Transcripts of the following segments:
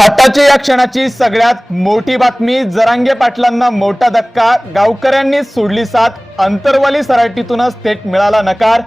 आताची या क्षणाची सगळ्यात मोठी बातमी जरांगे पाटलांना मोठा धक्का. गावकऱ्यांनी सोडली साथ. अंतरवाली सराटीतूनच थेट मिळाला नकार.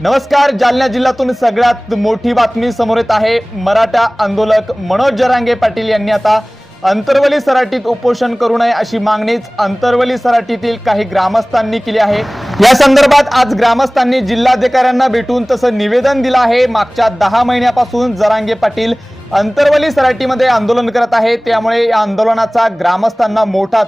नमस्कार जालना जिल्ह्यातून सगळ्यात मोठी बातमी समोर येत आहे. मराठा आंदोलक मनोज जरांगे पाटील यांनी आता अंतरवली सराटीत उपोषण करू नये अशी मागणीच अंतरवली सराटीतील काही ग्रामस्थांनी केली आहे. या संदर्भात आज ग्रामस्थांनी जिल्हाधिकाऱ्यांना भेटून तसं निवेदन दिलं आहे. मागच्या दहा महिन्यापासून जरांगे पाटील अंतरवली सराटीमध्ये आंदोलन करत आहे. त्यामुळे या आंदोलनाचा ग्रामस्थांना मोठा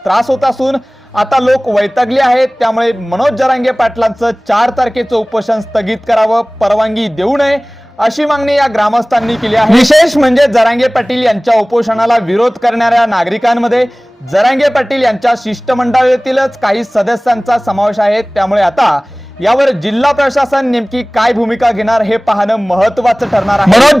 त्रास होत असून आता लोक वैतागले आहेत. त्यामुळे मनोज जरांगे पाटलांचं चार तारखेचं उपोषण स्थगित करावं परवानगी देऊ नये अशी मागणी या ग्रामस्थांनी केली आहे. विशेष म्हणजे जरांगे पाटील यांच्या उपोषणाला विरोध करणाऱ्या नागरिकांमध्ये जरांगे पाटील यांच्या शिष्टमंडळातीलच काही सदस्यांचा समावेश आहे. त्यामुळे आता यावर जिल्हा प्रशासन नेमकी काय भूमिका घेणार हे पाहणं महत्वाचं ठरणार आहे. मनोज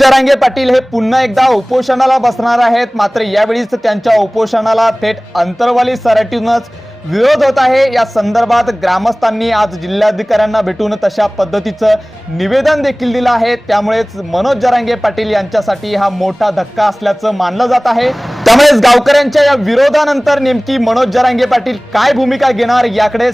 जरांगे पाटील हे पुन्हा एकदा उपोषणाला बसणार आहेत. मात्र यावेळीच त्यांच्या उपोषणाला थेट अंतरवाली सराटीतूनच विरोध होत आहे. या संदर्भात ग्रामस्थांनी आज जिल्हाधिकाऱ्यांना भेटून तशा पद्धतीचं निवेदन देखील दिलं आहे. त्यामुळेच मनोज जरांगे पाटील यांच्यासाठी हा मोठा धक्का असल्याचं मानलं जात आहे. त्यामुळेच गावकऱ्यांच्या या विरोधानंतर नेमकी मनोज जरांगे पाटील काय भूमिका घेणार याकडे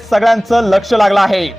सगळ्यांचं लक्ष लागलं आहे.